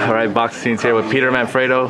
All right, boxing scenes here with Peter Manfredo.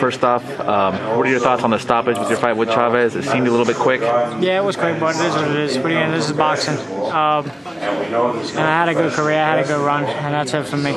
First off, um, what are your thoughts on the stoppage with your fight with Chavez? It seemed a little bit quick. Yeah, it was quick, but it is what it is. But again, this is boxing. Um, and I had a good career, I had a good run, and that's it for me.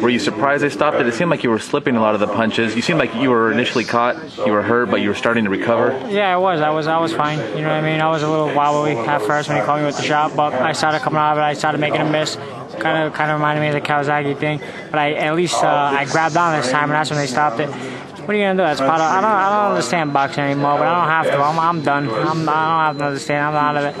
Were you surprised they stopped it? It seemed like you were slipping a lot of the punches. You seemed like you were initially caught, you were hurt, but you were starting to recover. Yeah, I was. I was. I was fine. You know what I mean? I was a little wobbly at first when he called me with the shot, but I started coming out of it. I started making a miss. Kind of, kind of reminded me of the Calzaghe thing. But I at least uh, I grabbed on this time, and that's when they stopped it. What are you gonna do? That's part of. I don't. I don't understand boxing anymore, but I don't have to. I'm, I'm done. I'm, I don't have to understand. I'm out of it.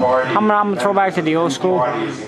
I'm, I'm gonna throw back to the old school,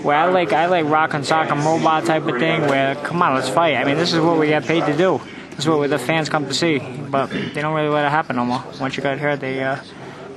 where I like I like rock and sock and robot type of thing. Where come on, let's fight. I mean, this is what we get paid to do. This is what the fans come to see. But they don't really let it happen no more. Once you got here, they uh,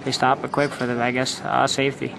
they stop it quick for the I guess uh, safety.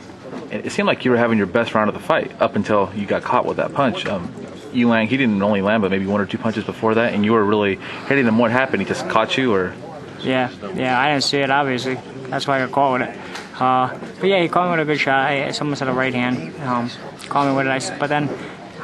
It seemed like you were having your best round of the fight up until you got caught with that punch. Um, Elang, he didn't only land but maybe one or two punches before that, and you were really hitting him. What happened? He just caught you, or? Yeah, yeah, I didn't see it obviously. That's why I got caught with it. Uh, but yeah, he caught me with a good shot. I, someone said a right hand. Um, caught me with it. I, but then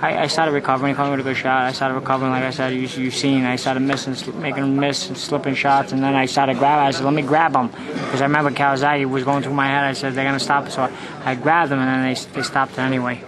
I, I, started recovering. He caught me with a good shot. I started recovering, like I said, you, you've seen. I started missing, making him miss and slipping shots, and then I started grabbing. I said, let me grab him. Because I remember Calzaghe was going through my head. I said, they're going to stop it. So I, I grabbed them, and then they, they stopped it anyway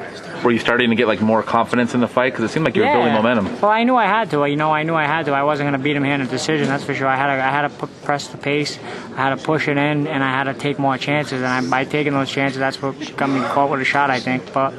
were you starting to get like more confidence in the fight? Because it seemed like you were building momentum. Well, I knew I had to. You know, I knew I had to. I wasn't going to beat him here in a decision. That's for sure. I had to. I had to press the pace. I had to push it in, and I had to take more chances. And I, by taking those chances, that's what got me caught with a shot. I think, but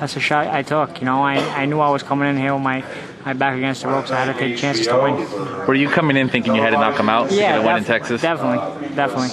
that's a shot I took. You know, I, I knew I was coming in here with my, my back against the ropes. I had to take chances to win. Were you coming in thinking you had to knock him out? Yeah, to win in Texas. Definitely, definitely.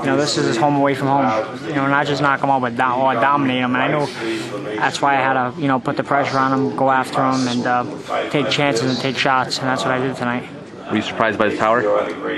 You know, this is his home away from home. You know, not just knock him out, but do- or dominate him. And I knew that's why I had to, you know, put the pressure on him, go after him, and uh, take chances and take shots. And that's what I did tonight. Were you surprised by his power?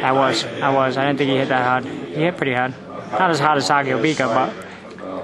I was. I was. I didn't think he hit that hard. He hit pretty hard. Not as hard as Sakio Bika, but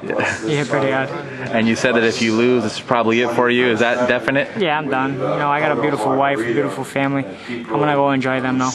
yeah. He hit pretty hard. And you said that if you lose, this is probably it for you. Is that definite? Yeah, I'm done. You know, I got a beautiful wife, a beautiful family. I'm gonna go enjoy them now.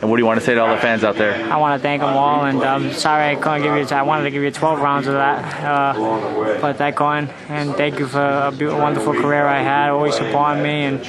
And what do you want to say to all the fans out there? I want to thank them all, and um, sorry I couldn't give you. I wanted to give you 12 rounds of that, uh, but that going. And thank you for a beautiful, wonderful career I had, always supporting me, and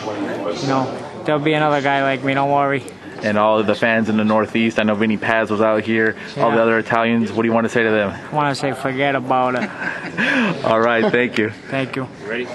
you know, there'll be another guy like me. Don't worry and all of the fans in the Northeast. I know Vinny Paz was out here. Yeah. All the other Italians. What do you want to say to them? I want to say forget about it. all right. Thank you. thank you. Ready?